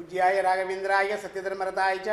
ಪೂಜ್ಯಾಯ ರಾಘವೇಂದ್ರಾಯ ಸತ್ಯಧರ್ಮರತಾಯ ಚ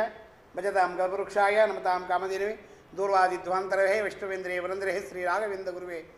ಭಜತಾಂ ಗಲ್ಪವೃಕ್ಷಾಯ ನಮತಾಂ ಕಾಮಧೇನುವೆ. ದೂರ್ವಾದಿಧ್ವಾಂತರವೇ ವಿಷ್ಣುವೇಂದ್ರೇ ವರಂದ್ರೇ ಶ್ರೀ ರಾಘವೇಂದ್ರ ಗುರುವೇ.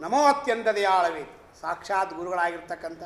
ನಮೋ ಅತ್ಯಂತ ದಯಾಳವೇ. ಸಾಕ್ಷಾತ್ ಗುರುಗಳಾಗಿರ್ತಕ್ಕಂಥ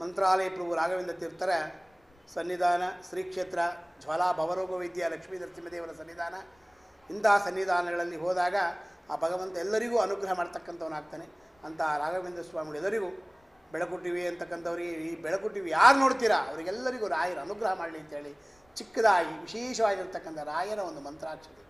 ಮಂತ್ರಾಲಯ ಪ್ರಭು ರಾಘವೇಂದ್ರ ತೀರ್ಥರ ಸನ್ನಿಧಾನ, ಶ್ರೀಕ್ಷೇತ್ರ ಜ್ವಾಲಾ ಭವರೋಗ ವೈದ್ಯ ಲಕ್ಷ್ಮೀ ನರಸಿಂಹದೇವರ ಸನ್ನಿಧಾನ. ಇಂಥ ಸನ್ನಿಧಾನಗಳಲ್ಲಿ ಹೋದಾಗ ಆ ಭಗವಂತ ಎಲ್ಲರಿಗೂ ಅನುಗ್ರಹ ಮಾಡ್ತಕ್ಕಂಥವನಾಗ್ತಾನೆ. ಅಂತ ರಾಘವೇಂದ್ರ ಸ್ವಾಮಿಗಳು ಎಲ್ಲರಿಗೂ ಬೆಳಕು ಅಂತಕ್ಕಂಥವ್ರಿಗೆ ಈ ಬೆಳಕು ಯಾರು ನೋಡ್ತೀರಾ? ಅವರಿಗೆಲ್ಲರಿಗೂ ರಾಯರ ಅನುಗ್ರಹ ಮಾಡಲಿ ಅಂತೇಳಿ ಚಿಕ್ಕದಾಗಿ ವಿಶೇಷವಾಗಿರ್ತಕ್ಕಂಥ ರಾಯರ ಒಂದು ಮಂತ್ರಾಕ್ಷತೆ.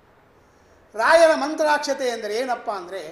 ರಾಯರ ಮಂತ್ರಾಕ್ಷತೆ ಎಂದರೆ ಏನಪ್ಪ ಅಂದರೆ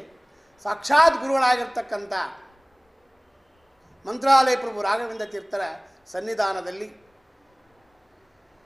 ಸಾಕ್ಷಾತ್ ಗುರುಗಳಾಗಿರ್ತಕ್ಕಂಥ ಮಂತ್ರಾಲಯ ಪ್ರಭು ರಾಘವೇಂದ್ರ ತೀರ್ಥರ ಸನ್ನಿಧಾನದಲ್ಲಿ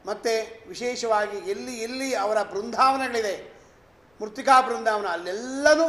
ಮತ್ತು ವಿಶೇಷವಾಗಿ ಎಲ್ಲಿ ಎಲ್ಲಿ ಅವರ ಬೃಂದಾವನಗಳಿದೆ, ಮೃತ್ತಿಕಾ ಬೃಂದಾವನ ಅಲ್ಲೆಲ್ಲನೂ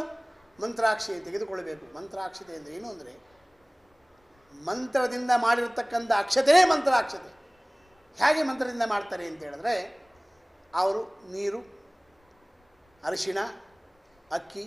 ಮಂತ್ರಾಕ್ಷಿ ತೆಗೆದುಕೊಳ್ಳಬೇಕು. ಮಂತ್ರಾಕ್ಷತೆ ಅಂದರೆ ಏನು ಅಂದರೆ ಮಂತ್ರದಿಂದ ಮಾಡಿರತಕ್ಕಂಥ ಅಕ್ಷತೆಯೇ ಮಂತ್ರಾಕ್ಷತೆ ಹೇಗೆ ಮಂತ್ರದಿಂದ ಮಾಡ್ತಾರೆ ಅಂತ ಹೇಳಿದ್ರೆ, ಅವರು ನೀರು, ಅರಿಶಿಣ, ಅಕ್ಕಿ,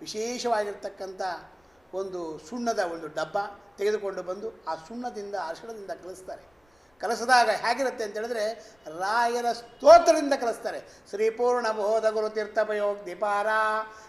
ವಿಶೇಷವಾಗಿರ್ತಕ್ಕಂಥ ಒಂದು ಸುಣ್ಣದ ಒಂದು ಡಬ್ಬ ತೆಗೆದುಕೊಂಡು ಬಂದು ಆ ಸುಣ್ಣದಿಂದ, ಅರಿಶಿಣದಿಂದ ಕಲಿಸ್ತಾರೆ. ಕಲಿಸಿದಾಗ ಹೇಗಿರುತ್ತೆ ಅಂತ ಹೇಳಿದ್ರೆ ರಾಯರ ಸ್ತೋತ್ರದಿಂದ ಕಲಿಸ್ತಾರೆ. ಶ್ರೀಪೂರ್ಣ ಬೋಧ ಗುರು ತೀರ್ಥಪಯೋಗ ದೀಪಾರ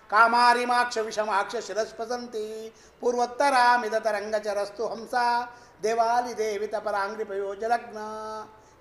ಕಾಮಾರಿಮಾಕ್ಷ ವಿಷಮಾಕ್ಷ ಶಿರಸ್ಪಸಂತಿ, ಪೂರ್ವೋತ್ತರ ಮಿದತರಂಗಚರಸ್ತು ಹಂಸ, ದೇವಾಲಿ ದೇವಿತ ಪರಾಂಗ್ರಿ ಪಯೋಜಲಗ್ನ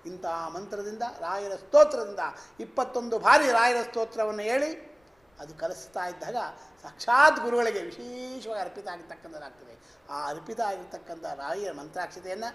ಇಂತಹ ಮಂತ್ರದಿಂದ, ರಾಯರ ಸ್ತೋತ್ರದಿಂದ, ಇಪ್ಪತ್ತೊಂದು ಬಾರಿ ರಾಯರ ಸ್ತೋತ್ರವನ್ನು ಹೇಳಿ ಅದು ಕಲಿಸ್ತಾ ಇದ್ದಾಗ ಸಾಕ್ಷಾತ್ ಗುರುಗಳಿಗೆ ವಿಶೇಷವಾಗಿ ಅರ್ಪಿತ ಆಗಿರ್ತಕ್ಕಂಥದ್ದಾಗ್ತದೆ. ಆ ಅರ್ಪಿತ ಆಗಿರ್ತಕ್ಕಂಥ ರಾಯರ ಮಂತ್ರಾಕ್ಷತೆಯನ್ನು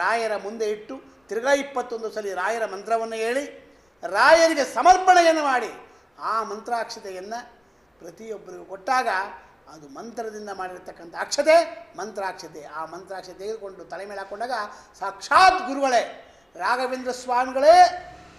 ರಾಯರ ಮುಂದೆ ಇಟ್ಟು ತಿರ್ಗಾ ಇಪ್ಪತ್ತೊಂದು ಸಲ ರಾಯರ ಮಂತ್ರವನ್ನು ಹೇಳಿ, ರಾಯರಿಗೆ ಸಮರ್ಪಣೆಯನ್ನು ಮಾಡಿ ಆ ಮಂತ್ರಾಕ್ಷತೆಯನ್ನು ಪ್ರತಿಯೊಬ್ಬರಿಗೂ ಕೊಟ್ಟಾಗ ಅದು ಮಂತ್ರದಿಂದ ಮಾಡಿರ್ತಕ್ಕಂಥ ಅಕ್ಷತೆ ಮಂತ್ರಾಕ್ಷತೆ. ಆ ಮಂತ್ರಾಕ್ಷತೆ ತೆಗೆದುಕೊಂಡು ತಲೆ ಮೇಲೆ ಹಾಕೊಂಡಾಗ ಸಾಕ್ಷಾತ್ ಗುರುಗಳೇ, ರಾಘವೇಂದ್ರ ಸ್ವಾಮಿಗಳೇ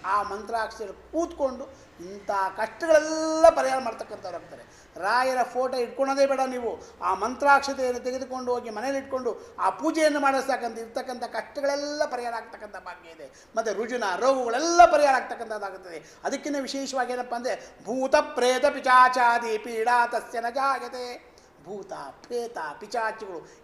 ಆ ಮಂತ್ರಾಕ್ಷರ ಕೂತ್ಕೊಂಡು ಇಂಥ ಕಷ್ಟಗಳೆಲ್ಲ ಪರಿಹಾರ ಮಾಡ್ತಕ್ಕಂಥವ್ರು ಆಗ್ತಾರೆ. ರಾಯರ ಫೋಟೋ ಇಟ್ಕೊಳೋದೇ ಬೇಡ ನೀವು. ಆ ಮಂತ್ರಾಕ್ಷತೆಯನ್ನು ತೆಗೆದುಕೊಂಡು ಹೋಗಿ ಮನೇಲಿ ಇಟ್ಕೊಂಡು ಆ ಪೂಜೆಯನ್ನು ಮಾಡಿಸ್ತಕ್ಕಂಥ ಇರ್ತಕ್ಕಂಥ ಕಷ್ಟಗಳೆಲ್ಲ ಪರಿಹಾರ ಆಗ್ತಕ್ಕಂಥ ಭಾಗ್ಯ ಇದೆ. ಮತ್ತು ರುಜುನ, ರೋಗಗಳೆಲ್ಲ ಪರಿಹಾರ ಆಗ್ತಕ್ಕಂಥದ್ದಾಗುತ್ತದೆ. ಅದಕ್ಕಿಂತ ವಿಶೇಷವಾಗಿ ಏನಪ್ಪ ಅಂದರೆ ಭೂತ ಪ್ರೇತ ಪಿಚಾಚಾದಿ ಪೀಡಾ ತಸ್ಯ ನ ಜಾಯತೆ. ಭೂತ, ಪ್ರೇತ, ಪಿಚಾಚಿಗಳು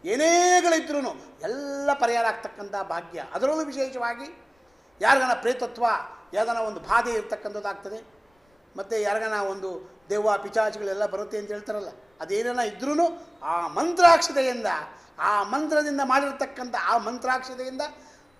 ಏನೇಗಳಿದ್ರೂ ಎಲ್ಲ ಪರಿಹಾರ ಆಗ್ತಕ್ಕಂಥ ಭಾಗ್ಯ. ಅದರಲ್ಲೂ ವಿಶೇಷವಾಗಿ ಯಾರಿಗನ ಪ್ರೇತತ್ವ ಯಾವ್ದಾನ ಒಂದು ಬಾಧೆ ಇರ್ತಕ್ಕಂಥದ್ದಾಗ್ತದೆ. ಮತ್ತು ಯಾರಿಗಾನ ಒಂದು ದೆವ್ವ ಪಿಚಾಚಿಗಳೆಲ್ಲ ಬರುತ್ತೆ ಅಂತ ಹೇಳ್ತಾರಲ್ಲ ಅದೇನ ಇದ್ರೂ ಆ ಮಂತ್ರಾಕ್ಷತೆಯಿಂದ, ಆ ಮಂತ್ರದಿಂದ ಮಾಡಿರ್ತಕ್ಕಂಥ ಆ ಮಂತ್ರಾಕ್ಷತೆಯಿಂದ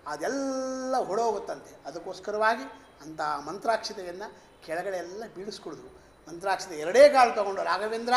ಅದೆಲ್ಲ ಹೊಡೋಗುತ್ತಂತೆ ಅದಕ್ಕೋಸ್ಕರವಾಗಿ ಅಂಥ ಮಂತ್ರಾಕ್ಷತೆಯನ್ನು ಕೆಳಗಡೆ ಎಲ್ಲ ಬೀಳಿಸ್ಕೊಡಿದ್ರು. ಮಂತ್ರಾಕ್ಷತೆ ಎರಡೇ ಕಾಲು ತಗೊಂಡು, ರಾಘವೇಂದ್ರ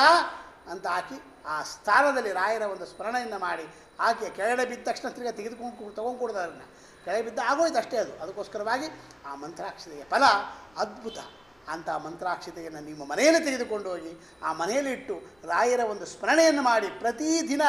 ಅಂತ ಹಾಕಿ ಆ ಸ್ಥಾನದಲ್ಲಿ ರಾಯರ ಒಂದು ಸ್ಮರಣೆಯನ್ನು ಮಾಡಿ ಆಕೆ ಕೆಳಗಡೆ ಬಿದ್ದ ತಕ್ಷಣ ತಿರ್ಗಿ ತೆಗೆದುಕೊಂಡು ತೊಗೊಂಡು ಕೆಳಗೆ ಬಿದ್ದ ಆಗೋಯ್ತು ಅಷ್ಟೇ ಅದು. ಅದಕ್ಕೋಸ್ಕರವಾಗಿ ಆ ಮಂತ್ರಾಕ್ಷತೆಯ ಫಲ ಅದ್ಭುತ ಅಂಥ ಮಂತ್ರಾಕ್ಷತೆಯನ್ನು ನಿಮ್ಮ ಮನೆಯಲ್ಲಿ ತೆಗೆದುಕೊಂಡು ಹೋಗಿ ಆ ಮನೆಯಲ್ಲಿ ಇಟ್ಟು ರಾಯರ ಒಂದು ಸ್ಮರಣೆಯನ್ನು ಮಾಡಿ ಪ್ರತಿದಿನ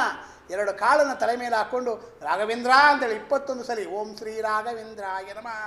ಎರಡು ಕಾಳನ್ನು ತಲೆ ಮೇಲೆ ಹಾಕ್ಕೊಂಡು ರಾಘವೇಂದ್ರ ಅಂತೇಳಿ ಇಪ್ಪತ್ತೊಂದು ಸಲ, ಓಂ ಶ್ರೀ ರಾಘವೇಂದ್ರಾಯ ನಮಃ.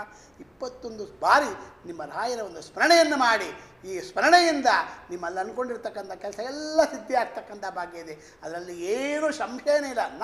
ಇಪ್ಪತ್ತೊಂದು ಬಾರಿ ನಿಮ್ಮ ರಾಯರ ಒಂದು ಸ್ಮರಣೆಯನ್ನು ಮಾಡಿ, ಈ ಸ್ಮರಣೆಯಿಂದ ನಿಮ್ಮಲ್ಲಿ ಅಂದ್ಕೊಂಡಿರ್ತಕ್ಕಂಥ ಕೆಲಸ ಎಲ್ಲ ಸಿದ್ಧಿ ಆಗ್ತಕ್ಕಂಥ ಭಾಗ್ಯ ಇದೆ. ಅದರಲ್ಲಿ ಏನು ಸಂಶಯನೇ ಇಲ್ಲ. ನ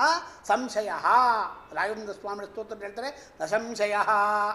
ಸಂಶಯ ರಾಘವೇಂದ್ರ ಸ್ವಾಮಿ ಸ್ತೋತ್ರ ಹೇಳ್ತಾರೆ, ನ ಸಂಶಯ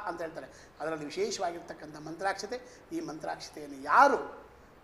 ಅಂತ ಹೇಳ್ತಾರೆ. ಅದರಲ್ಲಿ ವಿಶೇಷವಾಗಿರ್ತಕ್ಕಂಥ ಮಂತ್ರಾಕ್ಷತೆ. ಈ ಮಂತ್ರಾಕ್ಷತೆಯನ್ನು ಯಾರು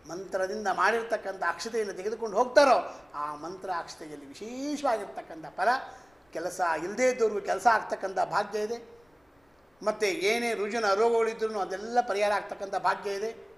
ಮಂತ್ರದಿಂದ ಮಾಡಿರ್ತಕ್ಕಂಥ ಅಕ್ಷತೆಯನ್ನು ತೆಗೆದುಕೊಂಡು ಹೋಗ್ತಾರೋ ಆ ಮಂತ್ರ ಅಕ್ಷತೆಯಲ್ಲಿ ವಿಶೇಷವಾಗಿರ್ತಕ್ಕಂಥ ಫಲ, ಕೆಲಸ ಇಲ್ಲದೇ ಇದ್ದವ್ರಿಗೂ ಕೆಲಸ ಆಗ್ತಕ್ಕಂಥ ಭಾಗ್ಯ ಇದೆ. ಮತ್ತು ಏನೇ ರುಜುನ ರೋಗಗಳಿದ್ರೂ ಅದೆಲ್ಲ ಪರಿಹಾರ ಆಗ್ತಕ್ಕಂಥ ಭಾಗ್ಯ ಇದೆ.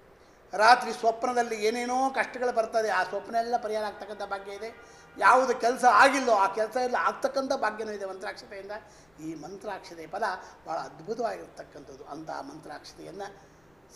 ರಾತ್ರಿ ಸ್ವಪ್ನದಲ್ಲಿ ಏನೇನೋ ಕಷ್ಟಗಳು ಬರ್ತದೆ, ಆ ಸ್ವಪ್ನ ಎಲ್ಲ ಪರಿಹಾರ ಆಗ್ತಕ್ಕಂಥ ಭಾಗ್ಯ ಇದೆ. ಯಾವುದು ಕೆಲಸ ಆಗಿಲ್ಲೋ ಆ ಕೆಲಸ ಎಲ್ಲ ಆಗ್ತಕ್ಕಂಥ ಭಾಗ್ಯನೂ ಇದೆ ಮಂತ್ರಾಕ್ಷತೆಯಿಂದ. ಈ ಮಂತ್ರಾಕ್ಷತೆಯ ಫಲ ಭಾಳ ಅದ್ಭುತವಾಗಿರ್ತಕ್ಕಂಥದ್ದು. ಅಂತಹ ಮಂತ್ರಾಕ್ಷತೆಯನ್ನು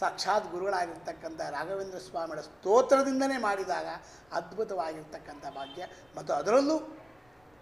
ಸಾಕ್ಷಾತ್ ಗುರುಗಳಾಗಿರ್ತಕ್ಕಂಥ ರಾಘವೇಂದ್ರ ಸ್ವಾಮಿಗಳ ಸ್ತೋತ್ರದಿಂದನೇ ಮಾಡಿದಾಗ ಅದ್ಭುತವಾಗಿರ್ತಕ್ಕಂಥ ಭಾಗ್ಯ. ಮತ್ತು ಅದರಲ್ಲೂ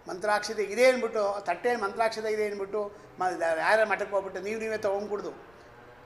ಮಂತ್ರಾಕ್ಷತೆ ಇದೆ ಅಂದ್ಬಿಟ್ಟು ತಟ್ಟೆ ಮಂತ್ರಾಕ್ಷತೆ ಇದೆ ಅಂದ್ಬಿಟ್ಟು, ಮ ಯಾರ ಮಠಕ್ಕೆ ಹೋಗ್ಬಿಟ್ಟು ನೀವು ನೀವೇ ತೊಗೊಂಡು ಕುಡ್ದು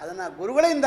ಅದನ್ನು ಗುರುಗಳಿಂದ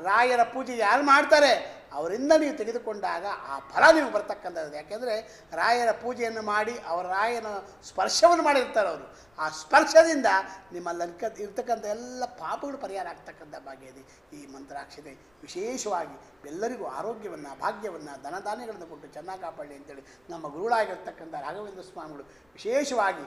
ರಾಯರ ಪೂಜೆ ಯಾರು ಮಾಡ್ತಾರೆ? ಅವರಿಂದ ನೀವು ತೆಗೆದುಕೊಂಡಾಗ ಆ ಫಲ ನೀವು ಬರ್ತಕ್ಕಂಥದ್ದು. ಯಾಕೆಂದರೆ ರಾಯರ ಪೂಜೆಯನ್ನು ಮಾಡಿ ಅವರ ರಾಯನ ಸ್ಪರ್ಶವನ್ನು ಮಾಡಿರ್ತಾರೆ ಅವರು. ಆ ಸ್ಪರ್ಶದಿಂದ ನಿಮ್ಮಲ್ಲಿ ಇರ್ತಕ್ಕಂಥ ಎಲ್ಲ ಪಾಪಗಳು ಪರಿಹಾರ ಆಗ್ತಕ್ಕಂಥ ಭಾಗ್ಯ ಇದೆ. ಈ ಮಂತ್ರಾಕ್ಷತೆ ವಿಶೇಷವಾಗಿ ಎಲ್ಲರಿಗೂ ಆರೋಗ್ಯವನ್ನು, ಭಾಗ್ಯವನ್ನು, ಧನಧಾನ್ಯಗಳನ್ನು ಕೊಟ್ಟು ಚೆನ್ನಾಗಿ ಕಾಪಾಡಲಿ ಅಂತೇಳಿ ನಮ್ಮ ಗುರುಗಳಾಗಿರ್ತಕ್ಕಂಥ ರಾಘವೇಂದ್ರ ಸ್ವಾಮಿಗಳು ವಿಶೇಷವಾಗಿ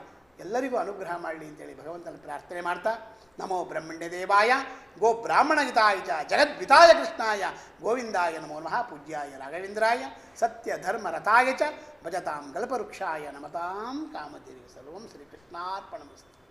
ಎಲ್ಲರಿಗೂ ಅನುಗ್ರಹ ಮಾಡಲಿ ಅಂತೇಳಿ ಭಗವಂತನ ಪ್ರಾರ್ಥನೆ ಮಾಡ್ತಾ, ನಮೋ ಬ್ರಹ್ಮಣ್ಯ ದೇವಾಯ, ಗೋ ಬ್ರಾಹ್ಮಣ ಹಿತಾಯ ಚ ಜಗದ್ವಿತಾಯ ಕೃಷ್ಣಾಯ, ಗೋವಿಂದಾಯ ನಮೋ ನಮಃ ಪೂಜ್ಯಾಯ ರಾಘವೇಂದ್ರಾಯ, ಸತ್ಯ ಧರ್ಮ ರಥಾಯ ಚ ಭಜತಾಂ ಗಲ್ಪವೃಕ್ಷಾಯ ನಮತಾಂ ಕಾಮದೇವಿ ಸರ್ವಂ ಶ್ರೀಕೃಷ್ಣಾರ್ಪಣಮಸ್ತು.